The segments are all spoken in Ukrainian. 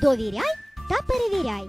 Довіряй та перевіряй.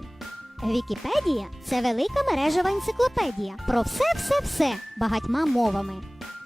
Вікіпедія це велика мережева енциклопедія про все-все-все багатьма мовами.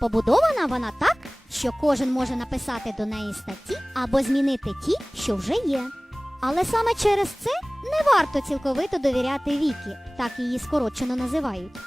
Побудована вона так, що кожен може написати до неї статті або змінити ті, що вже є. Але саме через це не варто цілковито довіряти Вікі, так її скорочено називають.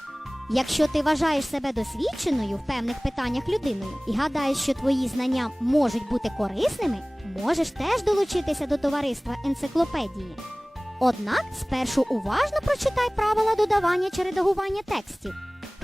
Якщо ти вважаєш себе досвідченою в певних питаннях людиною і гадаєш, що твої знання можуть бути корисними, можеш теж долучитися до товариства енциклопедії. Однак спершу уважно прочитай правила додавання чи редагування текстів.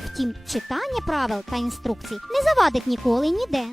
Втім, читання правил та інструкцій не завадить ніколи ніде.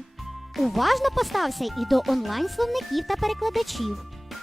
Уважно постався і до онлайн-словників та перекладачів.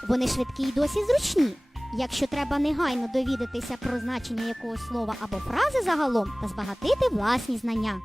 Вони швидкі й досі зручні. Якщо треба негайно довідатися про значення якогось слова або фрази загалом та збагатити власні знання.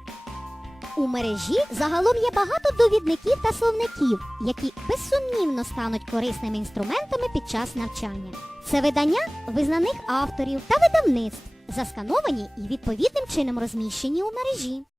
У мережі загалом є багато довідників та словників, які безсумнівно стануть корисними інструментами під час навчання. Це видання визнаних авторів та видавництв, заскановані і відповідним чином розміщені у мережі.